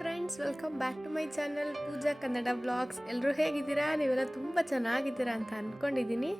Friends, welcome back to my channel Pooja Kannada vlogs ಎಲ್ಲರೂ ಹೇಗಿದ್ದೀರಾ? ನೀವೆಲ್ಲ ತುಂಬ ಚೆನ್ನಾಗಿದ್ದೀರಾ ಅಂತ ಅಂದ್ಕೊಂಡಿದ್ದೀನಿ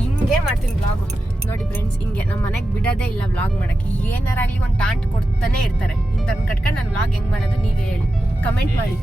ಹಿಂಗೆ ಮಾಡ್ತೀನಿ ಬ್ಲಾಗು ನೋಡಿ ಫ್ರೆಂಡ್ಸ್ ಹಿಂಗೆ ನಮ್ಮ ಮನೆಗೆ ಬಿಡೋದೇ ಇಲ್ಲ ಬ್ಲಾಗ್ ಮಾಡಕ್ಕೆ. ಏನಾರಾಗಲಿ ಒಂದು ಟಾಂಟ್ ಕೊಡ್ತಾನೆ ಇರ್ತಾರೆ. ಇಂಥವ್ರನ್ನ ಕಟ್ಕೊಂಡು ನಾನು ಬ್ಲಾಗ್ ಹೆಂಗ್ ಮಾಡೋದು ನೀವೇ ಹೇಳಿ. ಕಮೆಂಟ್ ಮಾಡಿ.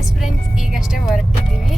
ಎಸ್ ಫ್ರೆಂಡ್ಸ್ ಈಗಷ್ಟೇ ಹೊರಟಿದ್ದೀವಿ.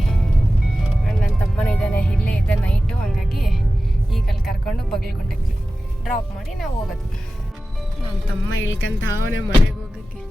ನನ್ನ ತಮ್ಮನ ಇದ್ದಾನೆ ಇಲ್ಲೇ ಇದ್ದ ನೈಟು ಹಂಗಾಗಿ ಈಗ ಅಲ್ಲಿ ಕರ್ಕೊಂಡು ಬಗಲ್ಗುಂಟಕ್ಕೆ ಡ್ರಾಪ್ ಮಾಡಿ ನಾವು ಹೋಗೋದು. ನನ್ನ ತಮ್ಮ ಇಳ್ಕಂತ ಅವನೇ ಮನೆಗೆ ಹೋಗೋಕ್ಕೆ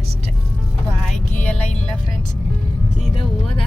ಅಷ್ಟೇ ಬಾಯಿಗೆ ಎಲ್ಲ ಇಲ್ಲ ಫ್ರೆಂಡ್ಸ್ ಸೀದಾ ಹೋದ.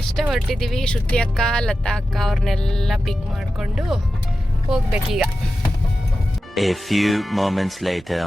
ಅಷ್ಟೇ ಹೊರಟಿದ್ದೀವಿ ಶ್ರುತಿ ಅಕ್ಕ ಲತಾ ಅಕ್ಕ ಅವ್ರನ್ನೆಲ್ಲ ಪಿಕ್ ಮಾಡಿಕೊಂಡು ಹೋಗ್ಬೇಕೀಗ. A few moments later.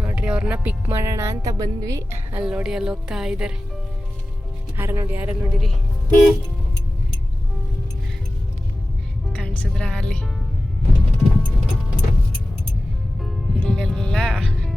ನೋಡ್ರಿ ಅವ್ರನ್ನ ಪಿಕ್ ಮಾಡೋಣ ಅಂತ ಬಂದ್ವಿ. ಅಲ್ಲಿ ನೋಡಿ ಅಲ್ಲಿ ಹೋಗ್ತಾ ಇದ್ದಾರೆ ಯಾರ ನೋಡಿ ಯಾರ ನೋಡಿರಿ. ಕಾಣಿಸಿದ್ರ ಅಲ್ಲಿ? ಇಲ್ಲೆಲ್ಲ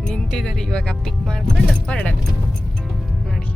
ನಿಂತಿದ್ದಾರೆ ಇವಾಗ ಪಿಕ್ ಮಾಡ್ಕೊಂಡು ಹೊರಡೋದು ನೋಡಿ.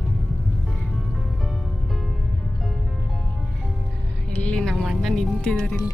ಇಲ್ಲಿ ನಮ್ಮ ಅಣ್ಣ ನಿಂತಿದ್ದಾರೆ ಇಲ್ಲಿ.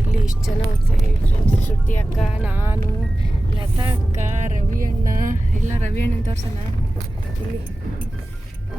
ಇಲ್ಲಿ ಇಷ್ಟು ಜನ ಹೋಗ್ತಾ ಇದೀವಿ ಫ್ರೆಂಡ್ಸ್ ಶ್ರುತಿ ಅಕ್ಕ, ನಾನು, ಲತಾ ಅಕ್ಕ, ರವಿ ಅಣ್ಣ, ಎಲ್ಲ ರವಿ ಅಣ್ಣನ ತೋರ್ಸೋಣ. ಇಲ್ಲಿ.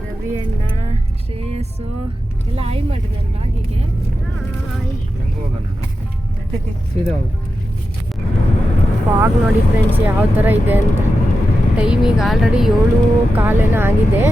ರವಿ ಅಣ್ಣ ಶ್ರೇಯಸ್ಸು. ಎಲ್ಲ ಆಯ್ ಮಾಡ್ರಿ ನನ್ನ ಬಾಗಿಗೆ. ಬಾಗ್ ಫಾಗ್ ನೋಡಿ ಫ್ರೆಂಡ್ಸ್ ಯಾವ ಥರ ಇದೆ ಅಂತ. ಟೈಮಿಗೆ ಆಲ್ರೆಡಿ ಏಳು ಕಾಲೇನೋ ಆಗಿದೆ.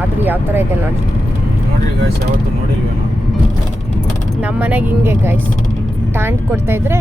ಆದರೂ ಯಾವ ಥರ ಇದೆ ನೋಡಿ. ಗಾಯ್ಸ್ ನಮ್ಮ ಮನೆಗೆ ಹಿಂಗೆ ಗೈಸ್ ಟಾಂಟ್ ಕೊಡ್ತಾ ಇದ್ರೆ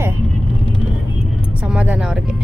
ಸಮಾಧಾನ ಅವ್ರಿಗೆ.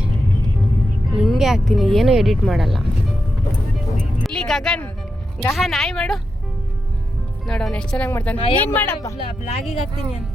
ಹಿಂಗೆ ಹಾಕ್ತೀನಿ ಏನು ಎಡಿಟ್ ಮಾಡಲ್ಲ. ಇಲ್ಲಿ ಗಗನ್. ಗಹನ್ ನಾಯಿ ಮಾಡು. ನೋಡು ಅವ್ನು ಎಷ್ಟು ಚೆನ್ನಾಗಿ ಮಾಡ್ತಾನೆ. ಏನು ಮಾಡಪ್ಪ. ಬ್ಲಾಗಿಗೆ ಹಾಕ್ತೀನಿ ಅಂತ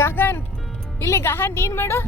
ಗಗನ್ ಇಲ್ಲಿ ಗಹನ್ ನೀನು ಮಾಡು.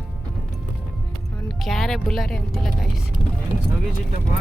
ಅವ್ನು ಕ್ಯಾರೆ ಬುಲಾರೆ ಅಂತಿಲ್ಲ ಸವಿಜಿಟ್ಟಪ್ಪ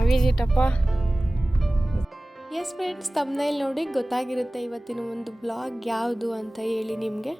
ಅವಿಜಿಟಪ್ಪ ಎಸ್ ಫ್ರೆಂಡ್ಸ್ ತಮ್ಮನೇಲಿ ನೋಡಿ ಗೊತ್ತಾಗಿರುತ್ತೆ ಇವತ್ತಿನ ಒಂದು ಬ್ಲಾಗ್ ಯಾವುದು ಅಂತ ಹೇಳಿ ನಿಮಗೆ.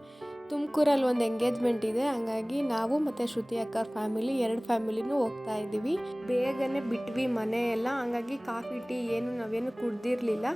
ತುಮಕೂರಲ್ಲಿ ಒಂದು ಎಂಗೇಜ್ಮೆಂಟ್ ಇದೆ. ಹಂಗಾಗಿ ನಾವು ಮತ್ತು ಶ್ರುತಿ ಅಕ್ಕ ಫ್ಯಾಮಿಲಿ ಎರಡು ಫ್ಯಾಮಿಲಿನೂ ಹೋಗ್ತಾ ಇದ್ದೀವಿ. ಬೇಗನೆ ಬಿಟ್ವಿ ಮನೆ ಎಲ್ಲ. ಹಂಗಾಗಿ ಕಾಫಿ, ಟೀ ಏನು ನಾವೇನು ಕುಡ್ದಿರಲಿಲ್ಲ.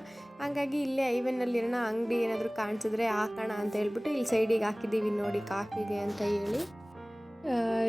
ಹಂಗಾಗಿ ಇಲ್ಲೇ ಐವನಲ್ಲಿ ಇರೋಣ, ಅಂಗಡಿ ಏನಾದರೂ ಕಾಣಿಸಿದ್ರೆ ಹಾಕೋಣ ಅಂತ ಹೇಳ್ಬಿಟ್ಟು ಇಲ್ಲಿ ಸೈಡಿಗೆ ಹಾಕಿದ್ದೀವಿ ನೋಡಿ ಕಾಫಿಗೆ ಅಂತ ಹೇಳಿ.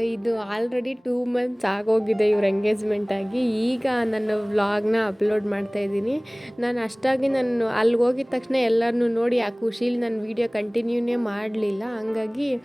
ಇದು ಆಲ್ರೆಡಿ ಟೂ ಮಂತ್ಸ್ ಆಗೋಗಿದೆ ಇವ್ರ ಎಂಗೇಜ್ಮೆಂಟ್ ಆಗಿ. ಈಗ ನನ್ನ ವ್ಲಾಗ್ನ ಅಪ್ಲೋಡ್ ಮಾಡ್ತಾ ಇದ್ದೀನಿ. ನಾನು ಅಷ್ಟಾಗಿ ನಾನು ಅಲ್ಲಿ ಹೋಗಿದ ತಕ್ಷಣ ಎಲ್ಲರನ್ನೂ ನೋಡಿ ಆ ಖುಷೀಲಿ ನಾನು ವೀಡಿಯೋ ಕಂಟಿನ್ಯೂನೇ ಮಾಡಲಿಲ್ಲ. ಹಂಗಾಗಿ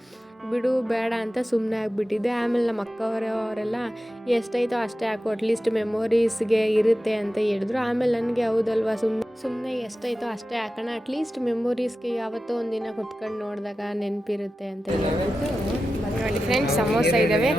ಬಿಡು, ಬೇಡ ಅಂತ ಸುಮ್ಮನೆ ಆಗಿಬಿಟ್ಟಿದ್ದೆ. ಆಮೇಲೆ ನಮ್ಮ ಅಕ್ಕವರವರೆಲ್ಲ ಎಷ್ಟಾಯ್ತೋ ಅಷ್ಟೇ ಹಾಕು ಅಟ್ಲೀಸ್ಟ್ ಮೆಮೊರೀಸ್ಗೆ ಇರುತ್ತೆ ಅಂತ ಹೇಳಿದ್ರು. ಆಮೇಲೆ ನನಗೆ ಹೌದಲ್ವಾ ಸುಮ್ಮನೆ ಸುಮ್ಮನೆ ಎಷ್ಟಾಯ್ತೋ ಅಷ್ಟೇ ಹಾಕೋಣ. ಅಟ್ಲೀಸ್ಟ್ ಮೆಮೊರೀಸ್ಗೆ ಯಾವತ್ತೋ ಒಂದಿನ ಕುತ್ಕೊಂಡು ನೋಡಿದಾಗ ನೆನಪಿರುತ್ತೆ ಅಂತ ಹೇಳ್ಬಿಟ್ಟು ನೋಡಿ ಫ್ರೆಂಡ್ಸ್ ಸಮೋಸ ಇದ್ದಾವೆ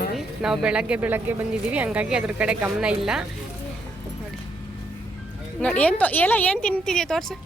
ನಾವು ಬೆಳಗ್ಗೆ ಬೆಳಗ್ಗೆ ಬಂದಿದ್ದೀವಿ, ಹಂಗಾಗಿ ಅದ್ರ ಕಡೆ ಗಮನ ಇಲ್ಲ. ನೋಡಿ. ನೋಡಿ ಎಲ್ಲ ಏನು ತಿಂತಿದ್ಯಾ ತೋರ್ಸು.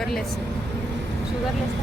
ಶುಗರ್ಲೆಸ್ ಶುಗರ್ಲೆಸ್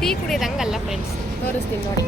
ಟೀ ಕುಡಿಯೋದು ಹಂಗಲ್ಲ ಫ್ರೆಂಡ್ಸ್ ತೋರಿಸ್ತೀನಿ ನೋಡಿ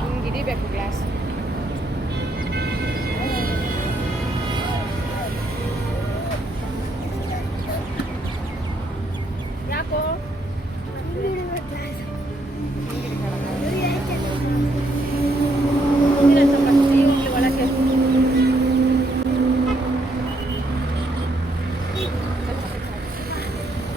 ಹಿಂಗೆ ಹಿಡಿಬೇಕು ಗ್ಲಾಸ್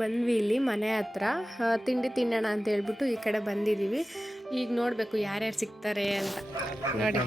ಬಂದ್ವಿ ಇಲ್ಲಿ ಮನೆ ಹತ್ರ. ತಿಂಡಿ ತಿನ್ನೋಣ ಅಂತ ಹೇಳ್ಬಿಟ್ಟು ಈ ಕಡೆ ಬಂದಿದ್ದೀವಿ. ಈಗ ನೋಡಬೇಕು ಯಾರ್ಯಾರು ಸಿಗ್ತಾರೆ ಅಂತ. ನೋಡಿ,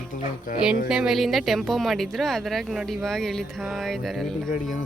ಎಂಟನೇ ಮೇಲಿಂದ ಟೆಂಪೋ ಮಾಡಿದ್ರು. ಅದ್ರಾಗ ನೋಡಿ ಇವಾಗ ಎಳಿತಾ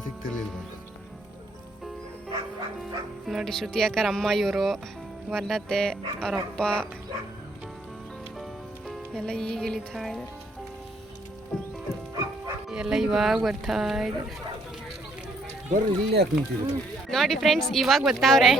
ಸಿಗ್ತಿರ್ಲಿಲ್ಲ ನೋಡಿ ಶ್ರುತಿ ಅಕ್ಕರ ಅಮ್ಮ ಇವರು, ವರ್ಣತೆ ಅವರಪ್ಪ ಎಲ್ಲ ಈಗ ಇಳಿತಾ ಇದ್ದಾರೆ ಎಲ್ಲ ಇವಾಗ ಬರ್ತಾ ಇದ್ದಾರೆ ಬರ್ರಿ ಇಲ್ಲಿ ಯಾಕೆ ನಿಂತಿದ್ರು ನೋಡಿ ಫ್ರೆಂಡ್ಸ್ ಇವಾಗ ಬರ್ತಾವ್ರೆ.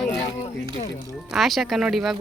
ಆಶಾಕ ನೋಡಿ ಇವಾಗ.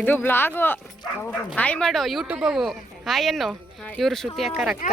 ಇದು ಬ್ಲಾಗು ಹಾಯ್ ಮಾಡು ಯೂಟ್ಯೂಬವು ಹಾಯ್ ಅನ್ನು. ಇವರು ಶ್ರುತಿ ಅಕ್ಕ ಅಕ್ಕ.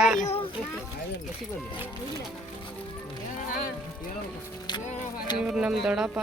ಇವ್ರು ನಮ್ಮ ದೊಡ್ಡಪ್ಪ.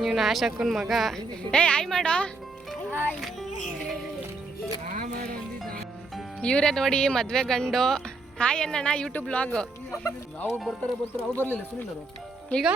ನೀವು ನಾಶಕ್ಕನ್ ಮಗ. ಏ ಹಾಯ್ ಮಾಡೋ. ಇವರೇ ನೋಡಿ ಮದ್ವೆ ಗಂಡು. ಹಾಯ್ ಅಣ್ಣ ಯೂಟ್ಯೂಬ್ ಬ್ಲಾಗ್ ಅವ್ರು ಬರ್ತಾರೆ ಬರ್ತಾರೆ. ಅವ್ರು ಬರ್ಲಿಲ್ಲ ಸುನಿಲ್ ಅವರು. ಈಗ?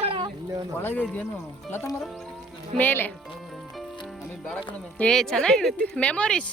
ಒಳಗೆ ಇದೇನು? ಲತಾ ಮರ? ಮೇಲೆ. ಏ ಚೆನ್ನಾಗಿರುತ್ತೆ ಮೆಮೊರೀಸ್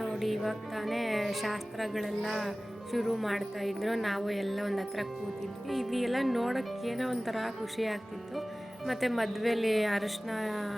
ನೋಡಿ ಇವಾಗ ತಾನೇ ಶಾಸ್ತ್ರಗಳೆಲ್ಲ ಶುರು ಮಾಡ್ತಾ ಇದ್ರು. ನಾವು ಎಲ್ಲ ಒಂದು ಹತ್ರ ಕೂತಿದ್ವಿ. ಇದೆಲ್ಲ ನೋಡೋಕ್ಕೆ ಏನೋ ಒಂಥರ ಖುಷಿ ಆಗ್ತಿತ್ತು. ಮತ್ತು ಮದುವೆಲಿ ಅರಶಿನ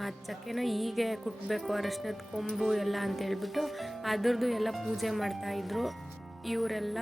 ಹಚ್ಚಕ್ಕೇನೋ ಹೀಗೆ ಕುಟ್ಟಬೇಕು ಅರಶಿನದ ಕೊಂಬು ಎಲ್ಲ ಅಂತೇಳ್ಬಿಟ್ಟು ಅದ್ರದ್ದು ಎಲ್ಲ ಪೂಜೆ ಮಾಡ್ತಾಯಿದ್ರು ಇವರೆಲ್ಲ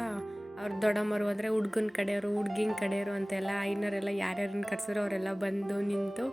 ಅವ್ರ ದೊಡ್ಡಮ್ಮರು ಅಂದರೆ ಹುಡ್ಗನ ಕಡೆಯವರು, ಹುಡ್ಗಿನ ಕಡೆಯವರು ಅಂತೆಲ್ಲ ಐನರೆಲ್ಲ ಯಾರ್ಯಾರನ್ನ ಕರೆಸಿದ್ರು ಅವರೆಲ್ಲ ಬಂದು ನಿಂತು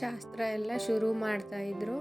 ಶಾಸ್ತ್ರ ಎಲ್ಲ ಶುರು ಮಾಡ್ತಾಯಿದ್ರು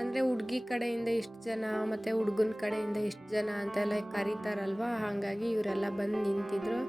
ಅಂದರೆ ಹುಡ್ಗಿ ಕಡೆಯಿಂದ ಇಷ್ಟು ಜನ ಮತ್ತು ಹುಡ್ಗನ ಕಡೆಯಿಂದ ಇಷ್ಟು ಜನ ಅಂತೆಲ್ಲ ಕರೀತಾರಲ್ವ, ಹಾಗಾಗಿ ಇವರೆಲ್ಲ ಬಂದು ನಿಂತಿದ್ರು.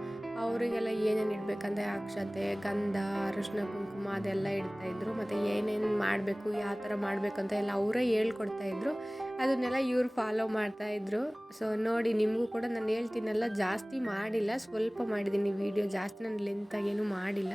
ಅವರಿಗೆಲ್ಲ ಏನೇನು ಇಡಬೇಕಂದ್ರೆ ಅಕ್ಷತೆ, ಗಂಧ, ಅರಿಶಿನ, ಕುಂಕುಮ ಅದೆಲ್ಲ ಇಡ್ತಾಯಿದ್ರು ಮತ್ತು ಏನೇನು ಮಾಡಬೇಕು, ಯಾವ ಥರ ಮಾಡಬೇಕು ಅಂತ ಎಲ್ಲ ಅವರೇ ಹೇಳ್ಕೊಡ್ತಾಯಿದ್ರು ಅದನ್ನೆಲ್ಲ ಇವ್ರು ಫಾಲೋ ಮಾಡ್ತಾಯಿದ್ರು ಸೊ ನೋಡಿ, ನಿಮಗೂ ಕೂಡ ನಾನು ಹೇಳ್ತೀನಲ್ಲ, ಜಾಸ್ತಿ ಮಾಡಿಲ್ಲ. ಸ್ವಲ್ಪ ಮಾಡಿದ್ದೀನಿ ವೀಡಿಯೋ ಜಾಸ್ತಿ, ನಾನು ಲೆಂತಾಗೇನು ಮಾಡಿಲ್ಲ.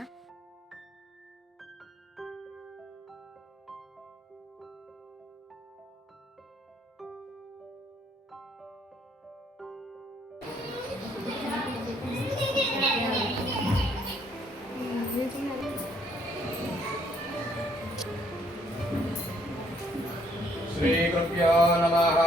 श्रीगुरुभ्यो नमः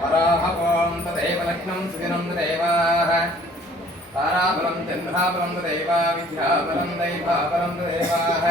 वराहवं तदेव लग्नं सुदिनं तदेवाः ताराबलं चन्द्राबलं तदेव विद्याबलं दैवाबलं तदेवाः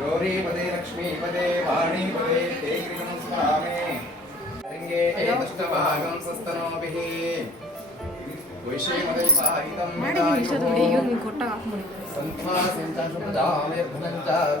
गौरीपदे लक्ष्मीपदे वाणीपदे ते गृहं स्मरामि रङ्गे दष्टभागं सस्तनोभिः वैश्यमदैवाहितं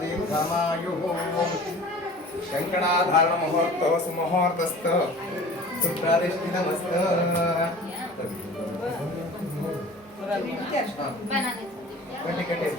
दीर्घमायुः कंकणाधारणमुहूर्तो सुमुहूर्तस्थ सुप्रादिष्टितमस्त कटे कटे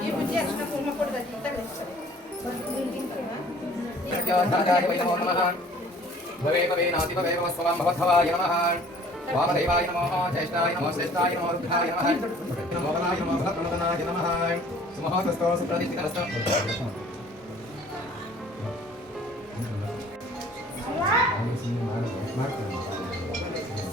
ये मुझे अच्छा पूर्ण पड़ जाती है तब भवे भवे नाति भवे भवस्वं भवथवाय नमः వామదేవాయ నమో జ్యేష్ఠాయ నమో శ్రేష్ఠాయ నమో రుద్రాయ నమః మోహనాయ నమో భక్తమోదనాయ నమః సుమహాసస్తో సుప్రదితికరస్తో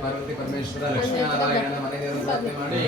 ಪಾರ್ವತಿ ಪರಮೇಶ್ವರ ಲಕ್ಷ್ಮೀನಾರಾಯಣನ ಮನೆಯನ್ನು ಪ್ರಾರ್ಥನೆ ಮಾಡಿ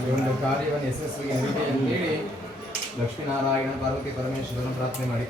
ಈ ಒಂದು ಕಾರ್ಯವನ್ನು ಯಶಸ್ವಿಗೆ ನೀಡಿ ಲಕ್ಷ್ಮೀನಾರಾಯಣ ಪಾರ್ವತಿ ಪರಮೇಶ್ವರನ ಪ್ರಾರ್ಥನೆ ಮಾಡಿ.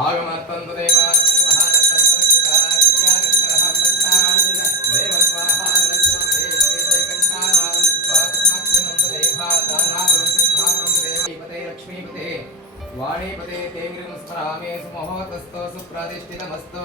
ಆಗಮತ್ತಂದು ದೇವ ಲಕ್ಷ್ಮೀಪತೆ ವಾಣಿಪತೆ ತೇಂಗ್ರಿಂ ಸ್ಮರಾಮೇ ಸುಮಹೋತಸ್ಥೋ ಸುಪ್ರಾದಿಷ್ಠಿತಮಸ್ತು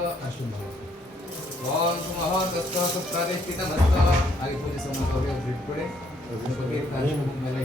ಓಂ ಸುಮಹೋತಸ್ಥೋ ಸುಪ್ರಾದಿಷ್ಠಿತಮಸ್ತು ಹಾಗೆ ಪೂಜಿಸುವ ಅವ್ರಿಗೆ ಬಿಟ್ಕೊಡಿ ಮೇಲೆ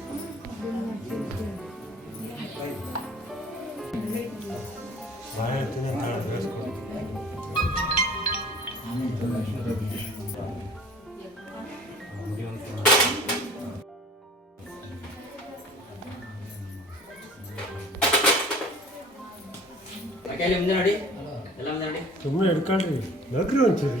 ಸುಮ್ಮನೆ ಹಿಡ್ಕೊಳ್ರಿ ನಗ್ರಿ ಒಂಚೂರಿ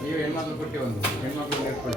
ನೀವು ಹೆಣ್ಮಕ್ಳು ಕೊಟ್ಟಿ ಒಂದು ಹೆಣ್ಮಕ್ಳು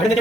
श्रीगुरुभ्यो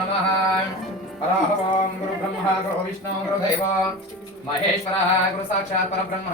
नमः। पराहवां गुरुब्रह्मा गुरुविष्णु गुरुदेव। महेश्वरः गुरुसाक्षात् परब्रह्म।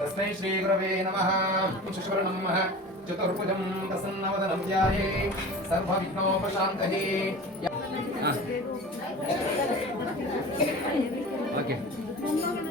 तस्मै श्रीगुरवे नमः। शिशुवर्णं ಗುರು ಸಾಕ್ಷಾತ್ ಪರಬ್ರಹ್ಮ ತಸ್ಮೈ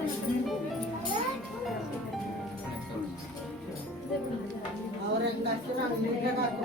ಶ್ರೀ ಗುರವೇ ನಮಃ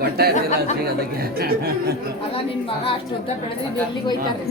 ಓಕೆ ಅಲ್ಲ ಮಗ ಅಷ್ಟು ಉದ್ದ ಬೆಳೆದ್ರೆ ಎಲ್ಲಿಗೆ ಹೋಯ್ತಾರೆ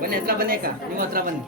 ಬನ್ನಿ ಹತ್ರ ಬನ್ನಿ ಅಕ್ಕ. ನಿಮ್ಮ ಹತ್ರ ಬನ್ನಿ.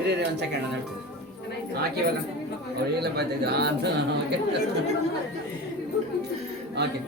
ಇರಿ ಇರಿ ಒಂದು ಸೆಕೆಂಡ್ ಒಂದು ಹಾಕಿ ಇವಾಗ. ಒಳ್ಳೆ ಬರ್ತಿದ್ದೆ ಓಕೆ ಓಕೆ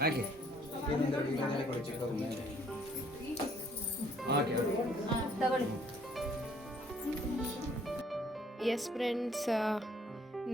ಹಾಕಿ. ಎಸ್ ಫ್ರೆಂಡ್ಸ್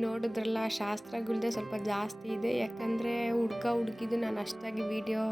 ನೋಡಿದ್ರಲ್ಲ, ಶಾಸ್ತ್ರಗಳ್ದೆ ಸ್ವಲ್ಪ ಜಾಸ್ತಿ ಇದೆ. ಯಾಕಂದರೆ ಹುಡ್ಕ ಹುಡ್ಗಿದು ನಾನು ಅಷ್ಟಾಗಿ ವಿಡಿಯೋ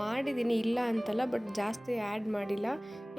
ಮಾಡಿದ್ದೀನಿ ಇಲ್ಲ ಅಂತಲ್ಲ ಬಟ್ ಜಾಸ್ತಿ ಆ್ಯಡ್ ಮಾಡಿಲ್ಲ.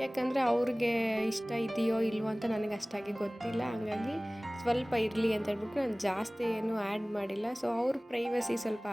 ಯಾಕಂದರೆ ಅವ್ರಿಗೆ ಇಷ್ಟ ಇದೆಯೋ ಇಲ್ವೋ ಅಂತ ನನಗೆ ಅಷ್ಟಾಗಿ ಗೊತ್ತಿಲ್ಲ. ಹಂಗಾಗಿ ಸ್ವಲ್ಪ ಇರಲಿ ಅಂತ ಹೇಳ್ಬಿಟ್ಟು ನಾನು ಜಾಸ್ತಿ ಏನು ಆ್ಯಡ್ ಮಾಡಿಲ್ಲ. ಸೊ ಅವ್ರ ಪ್ರೈವಸಿ ಸ್ವಲ್ಪ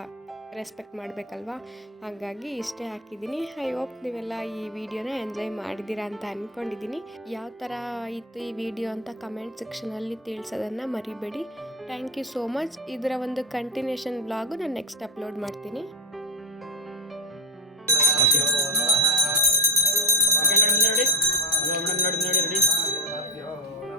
ರೆಸ್ಪೆಕ್ಟ್ ಮಾಡಬೇಕಲ್ವಾ? ಹಾಗಾಗಿ ಇಷ್ಟೇ ಹಾಕಿದ್ದೀನಿ. ಐ ಹೋಪ್ ನೀವೆಲ್ಲ ಈ ವಿಡಿಯೋನ ಎಂಜಾಯ್ ಮಾಡಿದ್ದೀರಾ ಅಂತ ಅಂದ್ಕೊಂಡಿದ್ದೀನಿ ಯಾವ ಥರ ಇತ್ತು ಈ ವಿಡಿಯೋ ಅಂತ ಕಮೆಂಟ್ ಸೆಕ್ಷನಲ್ಲಿ ತಿಳಿಸೋದನ್ನು ಮರಿಬೇಡಿ. ಥ್ಯಾಂಕ್ ಯು ಸೋ ಮಚ್ ಇದರ ಒಂದು ಕಂಟಿನ್ಯೂಷನ್ ಬ್ಲಾಗು ನಾನು ನೆಕ್ಸ್ಟ್ ಅಪ್ಲೋಡ್ ಮಾಡ್ತೀನಿ.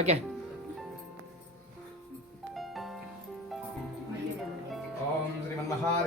ಓಕೆ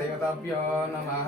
ಶ್ರೀಮನ್ಮಹಾದೇವತಾಭ್ಯೋ ನಮಃ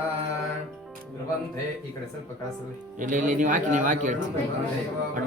ಧ್ರುವಂತೆ ಈ ಕಡೆ ಸ್ವಲ್ಪ ಕಾಸಲ್ಲಿ ಇಲ್ಲಿ ಇಲ್ಲಿ ನೀವು ಹಾಕಿ ನೀವು ಹಾಕಿ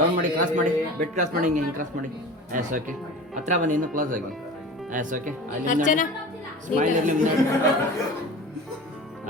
ಡೌನ್ ಮಾಡಿ ಕ್ರಾಸ್ ಮಾಡಿ. ಬೆಡ್ ಕ್ರಾಸ್ ಮಾಡಿ ಹಿಂಗೆ ಹಿಂಗೆ ಕ್ರಾಸ್ ಮಾಡಿ. ಎಸ್ ಓಕೆ ಹತ್ರ ಬನ್ನಿ ಇನ್ನೂ ಕ್ಲೋಸ್ ಆಗಿ. ಎಸ್ ಓಕೆ ಅಲ್ಲಿ ಸ್ಮೈಲ್ ಇರಲಿ ನೋಡಿ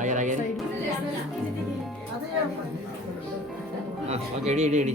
ಆಗ್ಯಾರ ಆಗ್ಯಾರ ಹಾಂ ಓಕೆ ಇಡಿ ಇಡಿ ಇಡಿ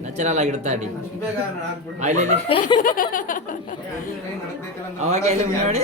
ನ್ಯಾಚುರಲ್ ಆಗಿಡುತ್ತಾ ಅಡಿ. ಅಂತ ಅವಾಗ ಇಲ್ಲಿ ನೋಡಿ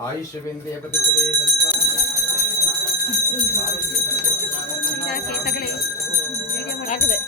ಆಯುಷ್ಯವೇಂದ್ರಿಯ ಪ್ರತಿಪದೇ ಹಾಕಿದೆ